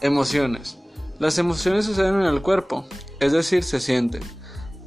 Emociones. Las emociones suceden en el cuerpo, es decir, se sienten.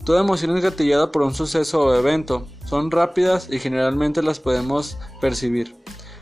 Toda emoción es gatillada por un suceso o evento, son rápidas y generalmente las podemos percibir.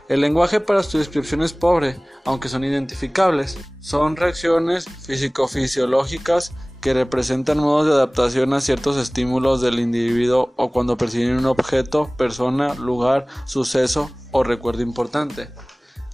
El lenguaje para su descripción es pobre, aunque son identificables. Son reacciones físico-fisiológicas que representan modos de adaptación a ciertos estímulos del individuo o cuando perciben un objeto, persona, lugar, suceso o recuerdo importante.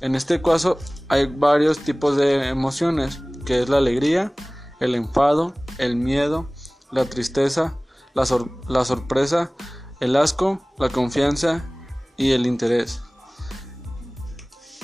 En este caso hay varios tipos de emociones, que es la alegría, el enfado, el miedo, la tristeza, la, sorpresa, el asco, la confianza y el interés.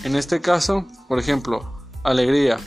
En este caso, por ejemplo, alegría.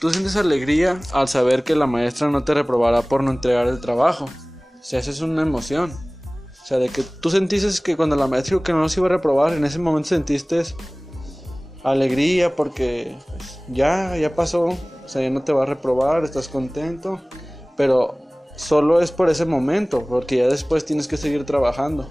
Tú sientes alegría al saber que la maestra no te reprobará por no entregar el trabajo. O sea, esa es una emoción. O sea, de que tú sentiste que cuando la maestra dijo que no nos iba a reprobar, en ese momento sentiste alegría porque pues, ya, ya pasó. O sea, ya no te va a reprobar, estás contento. Pero solo es por ese momento, porque ya después tienes que seguir trabajando.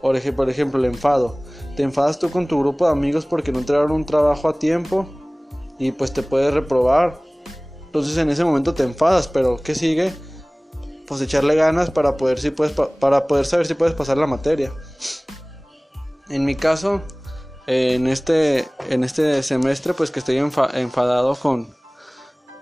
Por ejemplo, el enfado. Te enfadas tú con tu grupo de amigos porque no entregaron un trabajo a tiempo y pues te puedes reprobar. Entonces en ese momento te enfadas, pero ¿qué sigue? Pues echarle ganas para poder, si puedes, para poder saber si puedes pasar la materia. En mi caso, en este, en este semestre, pues que estoy enfadado con,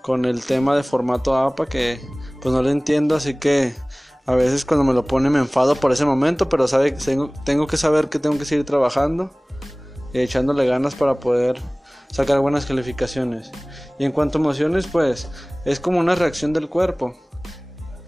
con el tema de formato APA, que pues no lo entiendo, así que a veces cuando me lo pone me enfado por ese momento, pero sabe, tengo, que saber que tengo que seguir trabajando y echándole ganas para poder sacar buenas calificaciones. Y en cuanto a emociones, pues es como una reacción del cuerpo,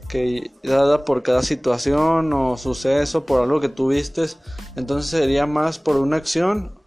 que dada por cada situación o suceso, por algo que tú vistes, entonces sería más por una acción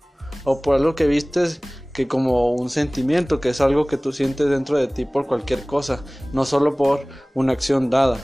o por algo que vistes que como un sentimiento, que es algo que tú sientes dentro de ti por cualquier cosa, no solo por una acción dada.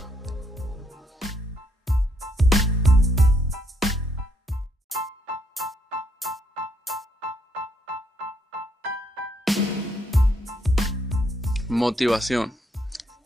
Motivación.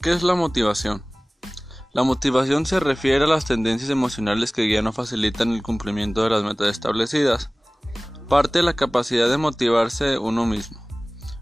¿Qué es la motivación? La motivación se refiere a las tendencias emocionales que guían o facilitan el cumplimiento de las metas establecidas. Parte de la capacidad de motivarse uno mismo.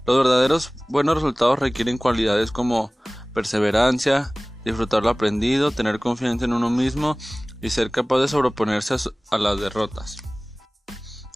Los verdaderos buenos resultados requieren cualidades como perseverancia, disfrutar lo aprendido, tener confianza en uno mismo y ser capaz de sobreponerse a, las derrotas.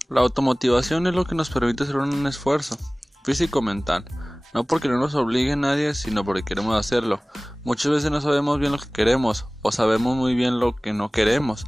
La automotivación es lo que nos permite hacer un esfuerzo físico-mental no porque no nos obligue nadie, sino porque queremos hacerlo. Muchas veces no sabemos bien lo que queremos o sabemos muy bien lo que no queremos.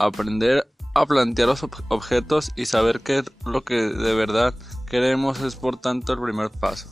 Aprender a plantear los objetos y saber qué es lo que de verdad queremos es por tanto el primer paso.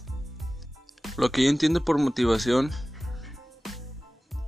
Lo que yo entiendo por motivación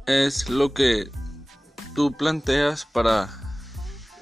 es lo que tú planteas para,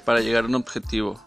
para llegar a un objetivo.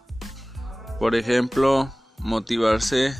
Por ejemplo, motivarse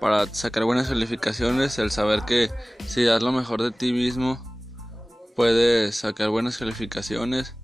para sacar buenas calificaciones, el saber que si das lo mejor de ti mismo, puedes sacar buenas calificaciones,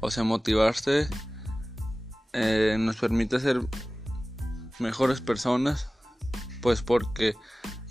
o sea, motivarse eh, nos permite ser mejores personas, pues porque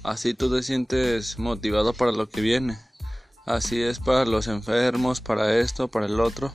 así tú te sientes motivado para lo que viene. Así es para los enfermos, para esto, para el otro.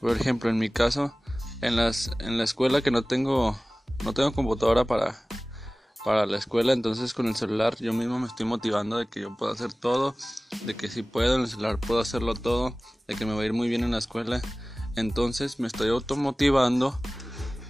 Por ejemplo, en mi caso, en las en la escuela que no tengo no tengo computadora para para la escuela, entonces con el celular yo mismo me estoy motivando de que yo puedo hacer todo, de que si puedo en el celular puedo hacerlo todo, de que me va a ir muy bien en la escuela, entonces me estoy automotivando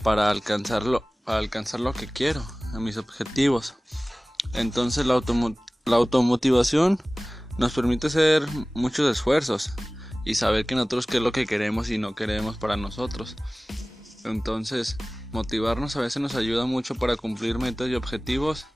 para alcanzarlo, para alcanzar lo que quiero, a mis objetivos. Entonces la, la automotivación nos permite hacer muchos esfuerzos y saber que nosotros qué es lo que queremos y no queremos para nosotros. Entonces, motivarnos a veces nos ayuda mucho para cumplir metas y objetivos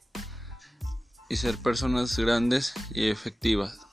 y ser personas grandes y efectivas.